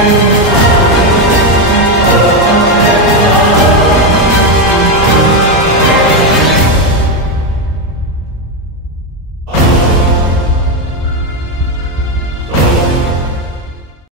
again